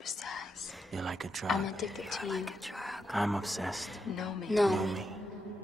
obsessed. You're like a drug. I'm addicted to you. Like a drug. I'm obsessed. Know me. Know, me.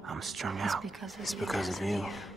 I'm strung it's out. Because it's because of you. Because of you.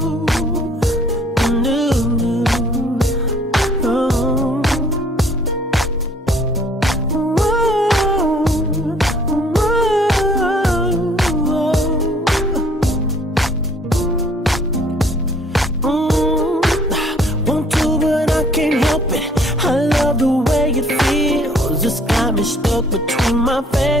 stuck between my fingers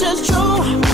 just is true.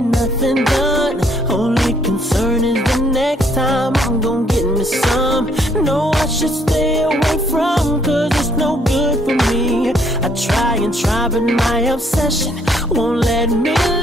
nothing done. Only concern is the next time I'm gonna get me some. No, I should stay away from, cause it's no good for me. I try and try, but my obsession won't let me